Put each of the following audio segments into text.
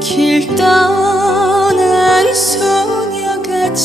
길 떠난 소녀같이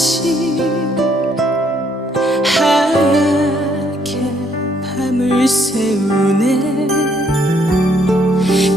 하얗게 밤을 새우네.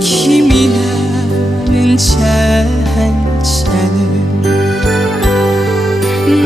김이 나는 차 한 잔을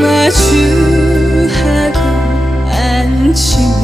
마주하고 앉으면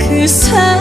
그 사람